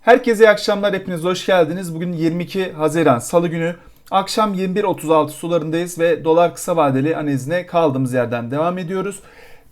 Herkese iyi akşamlar. Hepiniz hoş geldiniz. Bugün 22 Haziran Salı günü. Akşam 21.36 sularındayız ve dolar kısa vadeli analizine kaldığımız yerden devam ediyoruz.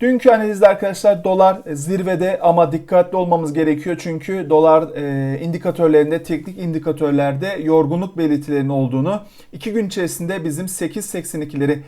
Dünkü analizde arkadaşlar dolar zirvede ama dikkatli olmamız gerekiyor. Çünkü dolar e, indikatörlerinde, teknik indikatörlerde yorgunluk belirtilerinin olduğunu, iki gün içerisinde bizim 8.82'leri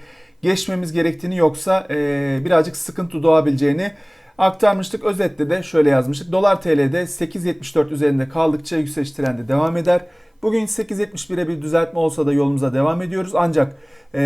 geçmemiz gerektiğini yoksa e, birazcık sıkıntı doğabileceğini aktarmıştık. Özetle de şöyle yazmıştık. Dolar TL'de 8.74 üzerinde kaldıkça yükseliş trendi devam eder. Bugün 8.71'e bir düzeltme olsa da yolumuza devam ediyoruz. Ancak e,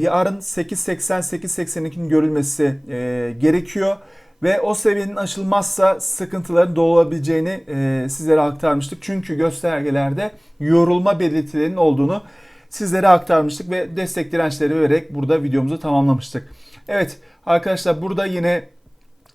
yarın 8.80-8.82'nin görülmesi e, gerekiyor. Ve o seviyenin aşılmazsa sıkıntıların doğabileceğini e, sizlere aktarmıştık. Çünkü göstergelerde yorulma belirtilerinin olduğunu sizlere aktarmıştık ve destek dirençleri vererek burada videomuzu tamamlamıştık. Evet arkadaşlar burada yine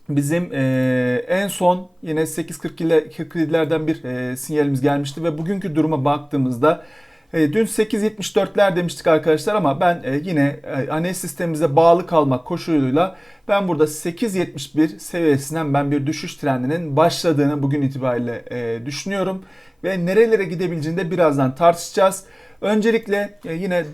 bizim e, en son yine 8.47'lerden bir e, sinyalimiz gelmişti ve bugünkü duruma baktığımızda e, dün 8.74'ler demiştik arkadaşlar ama ben e, yine e, analiz sistemimize bağlı kalmak koşuluyla ben burada 8.71 seviyesinden ben bir düşüş trendinin başladığını bugün itibariyle e, düşünüyorum ve nerelere gidebileceğini de birazdan tartışacağız. Öncelikle e, yine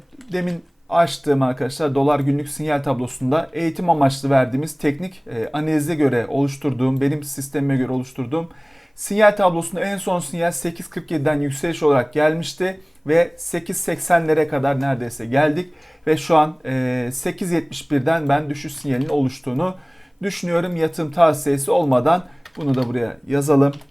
demin açtığım arkadaşlar dolar günlük sinyal tablosunda eğitim amaçlı verdiğimiz teknik e, analize göre oluşturduğum, benim sistemime göre oluşturduğum sinyal tablosunda en son sinyal 8.47'den yükseliş olarak gelmişti ve 8.80'lere kadar neredeyse geldik ve şu an e, 8.71'den ben düşüş sinyalinin oluştuğunu düşünüyorum. Yatırım tavsiyesi olmadan bunu da buraya yazalım.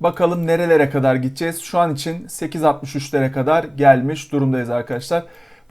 Bakalım nerelere kadar gideceğiz. Şu an için 8.63'lere kadar gelmiş durumdayız arkadaşlar.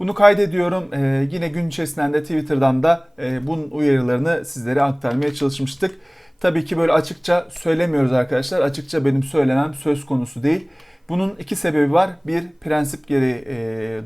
Bunu kaydediyorum. Ee, yine gün içerisinde de Twitter'dan da e, bunun uyarılarını sizlere aktarmaya çalışmıştık. Tabii ki böyle açıkça söylemiyoruz arkadaşlar. Açıkça benim söylemem söz konusu değil. Bunun iki sebebi var. Bir, prensip gereği e,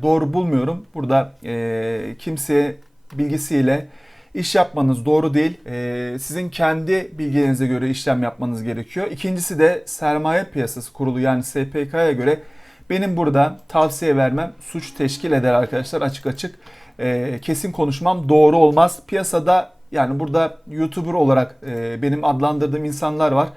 doğru bulmuyorum. Burada e, kimseye bilgisiyle iş yapmanız doğru değil. E, sizin kendi bilgilerinize göre işlem yapmanız gerekiyor. İkincisi de sermaye piyasası kurulu yani SPK'ya göre benim burada tavsiye vermem suç teşkil eder arkadaşlar açık açık. E, kesin konuşmam doğru olmaz. Piyasada yani burada YouTuber olarak e, benim adlandırdığım insanlar var.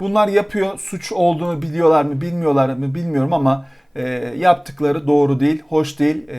Bunlar yapıyor suç olduğunu biliyorlar mı bilmiyorlar mı bilmiyorum ama e, yaptıkları doğru değil, hoş değil. E,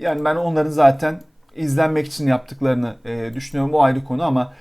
yani ben onların zaten izlenmek için yaptıklarını e, düşünüyorum o ayrı konu ama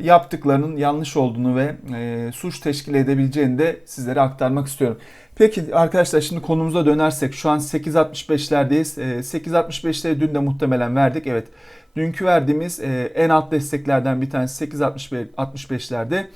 yaptıklarının yanlış olduğunu ve e, suç teşkil edebileceğini de sizlere aktarmak istiyorum. Peki arkadaşlar şimdi konumuza dönersek şu an 8.65'lerdeyiz. E, 8.65'leri dün de muhtemelen verdik. Evet dünkü verdiğimiz e, en alt desteklerden bir tanesi 8.65'lerde.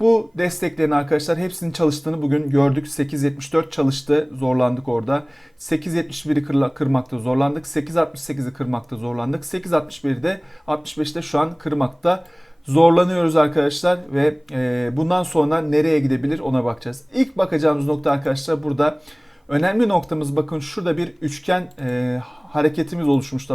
Bu desteklerin arkadaşlar hepsinin çalıştığını bugün gördük. 8.74 çalıştı. Zorlandık orada. 8.71'i kırmakta zorlandık. 8.68'i kırmakta zorlandık. 8.61'i de 65'te şu an kırmakta zorlanıyoruz arkadaşlar ve e, bundan sonra nereye gidebilir ona bakacağız. İlk bakacağımız nokta arkadaşlar burada önemli noktamız bakın şurada bir üçgen e, hareketimiz oluşmuştu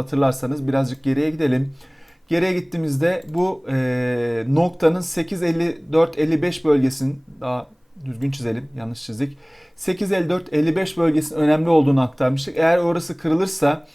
hatırlarsanız birazcık geriye gidelim. Geriye gittiğimizde bu e, noktanın 8.54-55 bölgesinin daha düzgün çizelim yanlış çizdik. 8.54-55 bölgesinin önemli olduğunu aktarmıştık. Eğer orası kırılırsa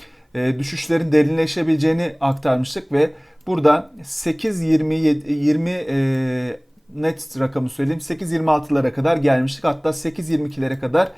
düşüşlerin derinleşebileceğini aktarmıştık ve burada 8.20 20 e, net rakamı söyleyeyim 8.26'lara kadar gelmiştik. Hatta 8.22'lere kadar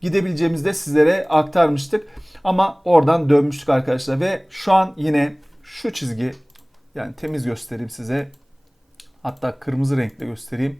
gidebileceğimizi de sizlere aktarmıştık. Ama oradan dönmüştük arkadaşlar ve şu an yine şu çizgi yani temiz göstereyim size. Hatta kırmızı renkle göstereyim.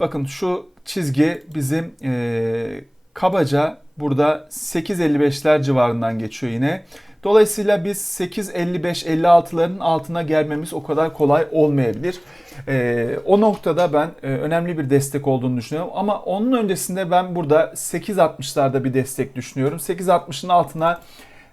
Bakın şu çizgi bizim e, kabaca burada 8.55'ler civarından geçiyor yine. Dolayısıyla biz 8.55-56'ların altına gelmemiz o kadar kolay olmayabilir. E, o noktada ben e, önemli bir destek olduğunu düşünüyorum. Ama onun öncesinde ben burada 8.60'larda bir destek düşünüyorum. 8.60'ın altına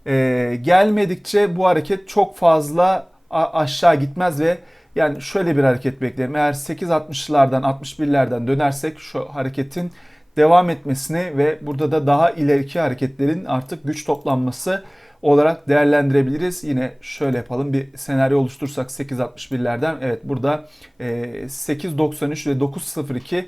e, gelmedikçe bu hareket çok fazla aşağı gitmez ve yani şöyle bir hareket beklerim. Eğer 8.60'lardan 61'lerden dönersek şu hareketin devam etmesini ve burada da daha ileriki hareketlerin artık güç toplanması olarak değerlendirebiliriz. Yine şöyle yapalım bir senaryo oluştursak 8.61'lerden evet burada 8.93 ve 9.02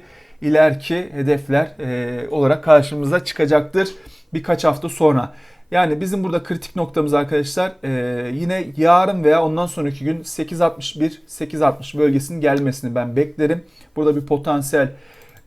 ileriki hedefler olarak karşımıza çıkacaktır birkaç hafta sonra. Yani bizim burada kritik noktamız arkadaşlar e, yine yarın veya ondan sonraki gün 8.61 8.60 bölgesinin gelmesini ben beklerim. Burada bir potansiyel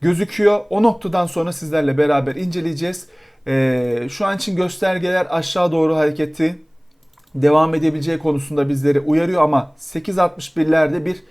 gözüküyor. O noktadan sonra sizlerle beraber inceleyeceğiz. Ee, şu an için göstergeler aşağı doğru hareketi devam edebileceği konusunda bizleri uyarıyor ama 8.61'lerde bir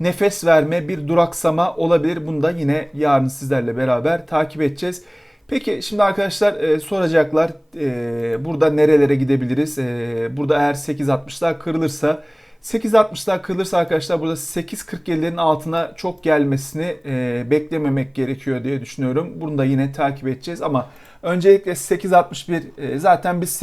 nefes verme, bir duraksama olabilir. Bunu da yine yarın sizlerle beraber takip edeceğiz. Peki şimdi arkadaşlar e, soracaklar e, burada nerelere gidebiliriz? E, burada eğer 8.60'lar kırılırsa 8.60'lar kırılırsa arkadaşlar burada 8.47'lerin altına çok gelmesini e, beklememek gerekiyor diye düşünüyorum. Bunu da yine takip edeceğiz ama öncelikle 8.61 e, zaten biz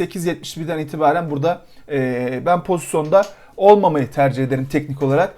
8.71'den itibaren burada e, ben pozisyonda olmamayı tercih ederim teknik olarak.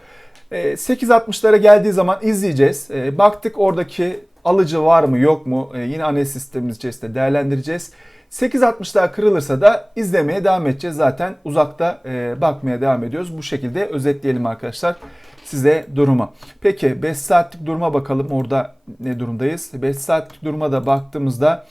E, 8.60'lara geldiği zaman izleyeceğiz. E, baktık oradaki alıcı var mı yok mu e, yine analiz sistemimiz içerisinde değerlendireceğiz. 8.60'lar kırılırsa da izlemeye devam edeceğiz. Zaten uzakta e, bakmaya devam ediyoruz. Bu şekilde özetleyelim arkadaşlar size durumu. Peki 5 saatlik duruma bakalım. Orada ne durumdayız? 5 saatlik duruma da baktığımızda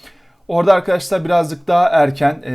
orada arkadaşlar birazcık daha erken e,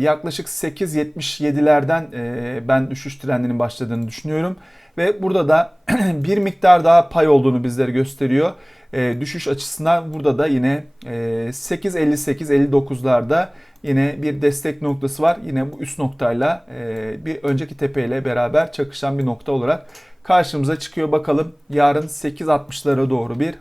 yaklaşık 8.77'lerden e, ben düşüş trendinin başladığını düşünüyorum. Ve burada da bir miktar daha pay olduğunu bizlere gösteriyor e, düşüş açısından burada da yine e, 8.58-59'larda yine bir destek noktası var. Yine bu üst noktayla e, bir önceki tepeyle beraber çakışan bir nokta olarak karşımıza çıkıyor. Bakalım yarın 8.60'lara doğru bir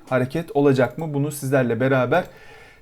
hareket olacak mı? Bunu sizlerle beraber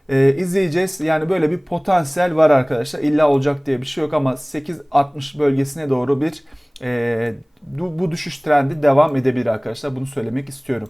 e, izleyeceğiz. Yani böyle bir potansiyel var arkadaşlar. İlla olacak diye bir şey yok ama 8.60 bölgesine doğru bir e, bu, düşüş trendi devam edebilir arkadaşlar. Bunu söylemek istiyorum.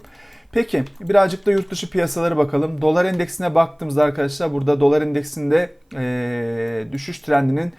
Peki birazcık da yurt dışı piyasalara bakalım. Dolar endeksine baktığımızda arkadaşlar burada dolar endeksinde e, düşüş trendinin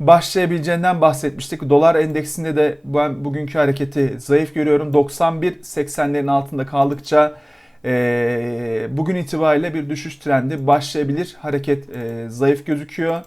başlayabileceğinden bahsetmiştik. Dolar endeksinde de ben bugünkü hareketi zayıf görüyorum. 91.80'lerin altında kaldıkça e, bugün itibariyle bir düşüş trendi başlayabilir. Hareket e, zayıf gözüküyor.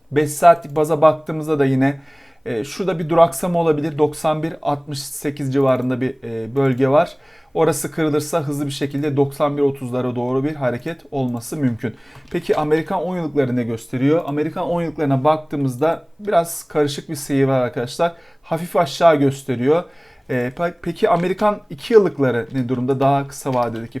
5 saatlik baza baktığımızda da yine e, şurada bir duraksama olabilir. 91-68 civarında bir e, bölge var. Orası kırılırsa hızlı bir şekilde 91-30'lara doğru bir hareket olması mümkün. Peki Amerikan 10 yıllıkları ne gösteriyor? Amerikan 10 yıllıklarına baktığımızda biraz karışık bir seyir var arkadaşlar. Hafif aşağı gösteriyor. E, peki Amerikan 2 yıllıkları ne durumda? Daha kısa vadedeki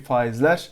faizler.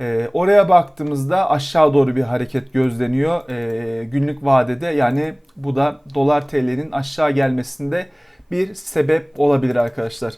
E, oraya baktığımızda aşağı doğru bir hareket gözleniyor e, günlük vadede. Yani bu da dolar TL'nin aşağı gelmesinde bir sebep olabilir arkadaşlar.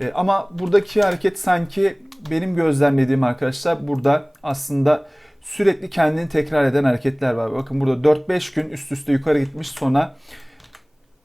E, ama buradaki hareket sanki benim gözlemlediğim arkadaşlar burada aslında sürekli kendini tekrar eden hareketler var. Bakın burada 4-5 gün üst üste yukarı gitmiş sonra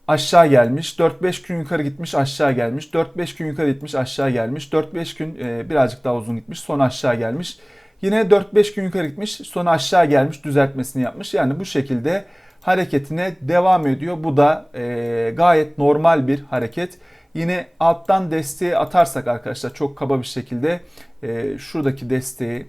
aşağı gelmiş. 4-5 gün yukarı gitmiş aşağı gelmiş. 4-5 gün yukarı gitmiş aşağı gelmiş. 4-5 gün e, birazcık daha uzun gitmiş sonra aşağı gelmiş. Yine 4-5 gün yukarı gitmiş sonra aşağı gelmiş düzeltmesini yapmış. Yani bu şekilde hareketine devam ediyor. Bu da e, gayet normal bir hareket. Yine alttan desteği atarsak arkadaşlar çok kaba bir şekilde e, şuradaki desteği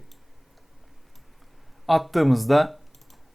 attığımızda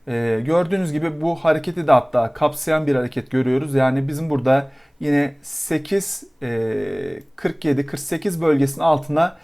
e, gördüğünüz gibi bu hareketi de hatta kapsayan bir hareket görüyoruz. Yani bizim burada yine 8 e, 47 48 bölgesinin altına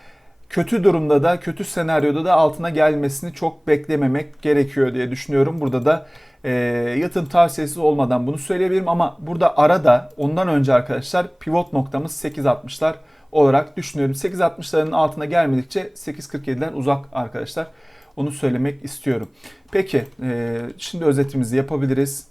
kötü durumda da kötü senaryoda da altına gelmesini çok beklememek gerekiyor diye düşünüyorum. Burada da e, yatırım tavsiyesi olmadan bunu söyleyebilirim ama burada arada ondan önce arkadaşlar pivot noktamız 8.60'lar olarak düşünüyorum. 8.60'ların altına gelmedikçe 8.47'den uzak arkadaşlar. Onu söylemek istiyorum. Peki e, şimdi özetimizi yapabiliriz.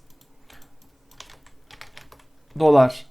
Dolar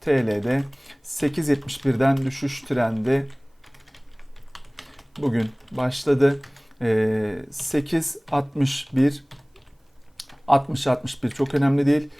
TL'de 8.71'den düşüş trendi bugün başladı. E, 8.61 60-61 çok önemli değil.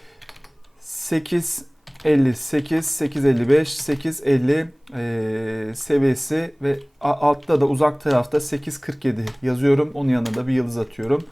8 58, 855, 850 e, seviyesi ve altta da uzak tarafta 847 yazıyorum. Onun yanına da bir yıldız atıyorum.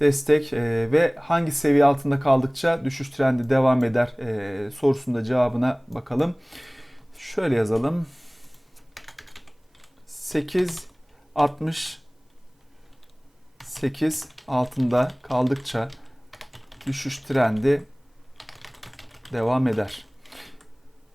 Destek e, ve hangi seviye altında kaldıkça düşüş trendi devam eder e, sorusunda cevabına bakalım. Şöyle yazalım. 8 60 8 altında kaldıkça düşüş trendi devam eder.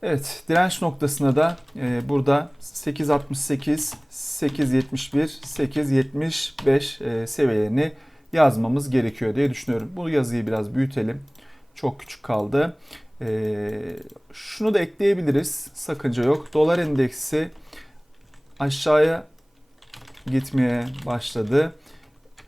Evet direnç noktasına da e, burada 8.68, 8.71, 8.75 e, seviyelerini yazmamız gerekiyor diye düşünüyorum. Bu yazıyı biraz büyütelim. Çok küçük kaldı. E, şunu da ekleyebiliriz. Sakınca yok. Dolar endeksi aşağıya gitmeye başladı.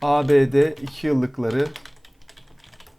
ABD 2 yıllıkları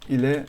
ile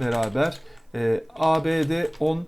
beraber e, ABD 10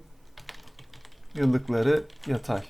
yıllıkları yatay.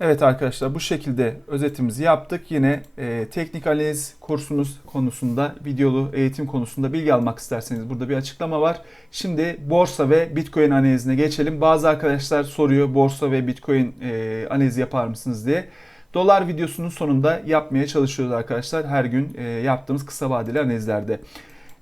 Evet arkadaşlar bu şekilde özetimizi yaptık. Yine e, teknik analiz kursumuz konusunda, videolu eğitim konusunda bilgi almak isterseniz burada bir açıklama var. Şimdi borsa ve bitcoin analizine geçelim. Bazı arkadaşlar soruyor borsa ve bitcoin e, analizi yapar mısınız diye. Dolar videosunun sonunda yapmaya çalışıyoruz arkadaşlar. Her gün e, yaptığımız kısa vadeli analizlerde.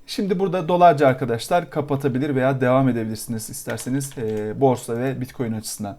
Şimdi burada dolarca arkadaşlar kapatabilir veya devam edebilirsiniz isterseniz e, borsa ve bitcoin açısından.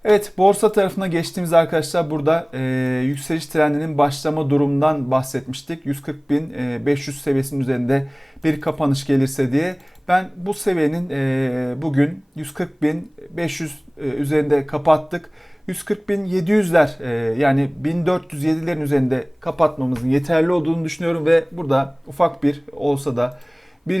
Evet borsa tarafına geçtiğimiz arkadaşlar burada e, yükseliş trendinin başlama durumundan bahsetmiştik. 140.500 seviyesinin üzerinde bir kapanış gelirse diye. Ben bu seviyenin e, bugün 140.500 e, üzerinde kapattık. 140.700'ler e, yani 1407'lerin üzerinde kapatmamızın yeterli olduğunu düşünüyorum ve burada ufak bir olsa da bir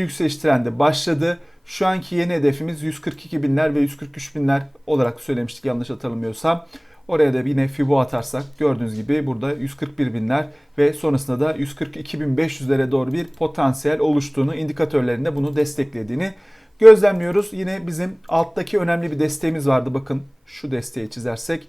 yükseliş trendi başladı. Şu anki yeni hedefimiz 142 binler ve 143 binler olarak söylemiştik yanlış hatırlamıyorsam. Oraya da yine Fibo atarsak gördüğünüz gibi burada 141 binler ve sonrasında da 142.500'lere doğru bir potansiyel oluştuğunu, indikatörlerinde bunu desteklediğini gözlemliyoruz. Yine bizim alttaki önemli bir desteğimiz vardı. Bakın şu desteği çizersek.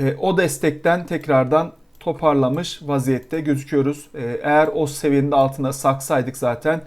E, o destekten tekrardan toparlamış vaziyette gözüküyoruz. E, eğer o seviyenin de altında saksaydık zaten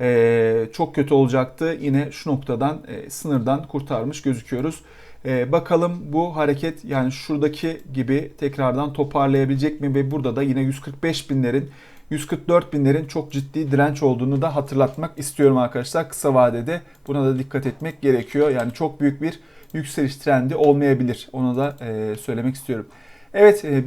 e, çok kötü olacaktı. Yine şu noktadan e, sınırdan kurtarmış gözüküyoruz. E, bakalım bu hareket yani şuradaki gibi tekrardan toparlayabilecek mi ve burada da yine 145 binlerin 144 binlerin çok ciddi direnç olduğunu da hatırlatmak istiyorum arkadaşlar. Kısa vadede buna da dikkat etmek gerekiyor. Yani çok büyük bir yükseliş trendi olmayabilir. Onu da e, söylemek istiyorum. Evet e,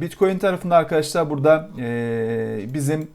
Bitcoin tarafında arkadaşlar burada e, bizim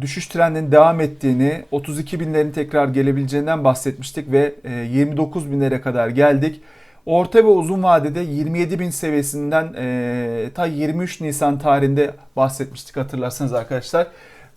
düşüş trendinin devam ettiğini, 32 binlerin tekrar gelebileceğinden bahsetmiştik ve 29 e, binlere kadar geldik. Orta ve uzun vadede 27 bin seviyesinden e, ta 23 Nisan tarihinde bahsetmiştik hatırlarsanız arkadaşlar.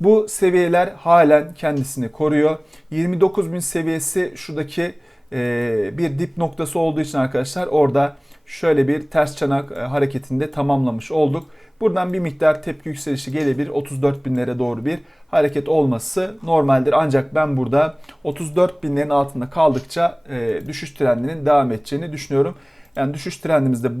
Bu seviyeler halen kendisini koruyor. 29 bin seviyesi şuradaki e, bir dip noktası olduğu için arkadaşlar orada şöyle bir ters çanak e, hareketinde tamamlamış olduk. Buradan bir miktar tepki yükselişi gelebilir. 34 binlere doğru bir hareket olması normaldir. Ancak ben burada 34 binlerin altında kaldıkça e, düşüş trendinin devam edeceğini düşünüyorum. Yani düşüş trendimiz de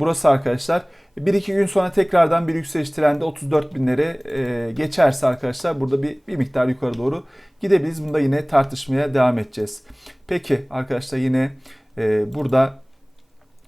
burası arkadaşlar. 1-2 gün sonra tekrardan bir yükseliş trendi 34 binleri e, geçerse arkadaşlar burada bir, bir miktar yukarı doğru gidebiliriz. Bunda yine tartışmaya devam edeceğiz. Peki arkadaşlar yine e, burada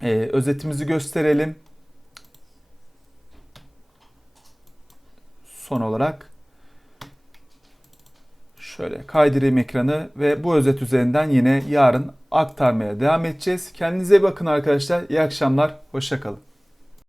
e, özetimizi gösterelim. Son olarak şöyle kaydırayım ekranı ve bu özet üzerinden yine yarın aktarmaya devam edeceğiz. Kendinize bakın arkadaşlar. İyi akşamlar. Hoşçakalın.